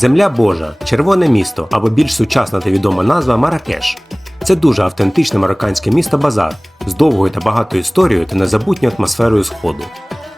Земля Божа, червоне місто або більш сучасна та відома назва Маракеш. Це дуже автентичне марокканське місто Базар з довгою та багатою історією та незабутньою атмосферою сходу.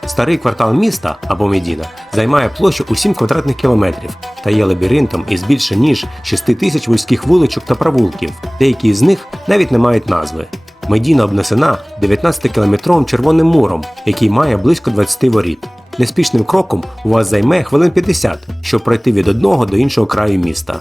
Старий квартал міста або Медіна займає площу у 7 квадратних кілометрів та є лабіринтом із більше ніж 6 тисяч вузьких вуличок та провулків, деякі з них навіть не мають назви. Медіна обнесена 19-кілометровим червоним муром, який має близько 20 воріт. Неспішним кроком у вас займе хвилин 50, щоб пройти від одного до іншого краю міста.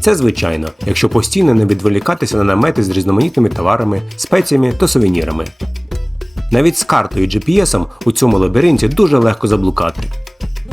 Це звичайно, якщо постійно не відволікатися на намети з різноманітними товарами, спеціями та сувенірами. Навіть з картою GPS у цьому лабіринті дуже легко заблукати.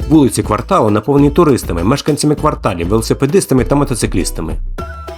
Вулиці кварталу наповнені туристами, мешканцями кварталів, велосипедистами та мотоциклістами.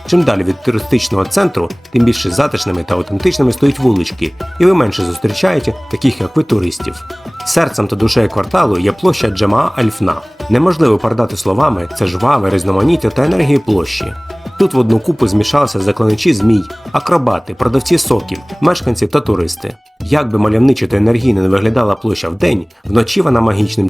Чим далі від туристичного центру, тим більше затишними та аутентичними стоять вулички, і ви менше зустрічаєте таких як ви туристів. Серцем та душею кварталу є площа Джамаа Альфна. Неможливо передати словами це жваве, різноманіття та енергії площі. Тут в одну купу змішалися заклиначі змій, акробати, продавці соків, мешканці та туристи. Як би мальовничо та енергійно не виглядала площа вдень, вночі вона магічним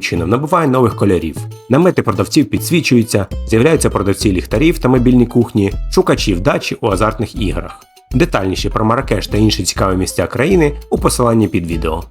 чином набуває нових кольорів. Намети продавців підсвічуються, з'являються продавці ліхтарів та мобільні кухні, шукачі вдачі у азартних іграх. Детальніше про Маракеш та інші цікаві місця країни у посиланні під відео.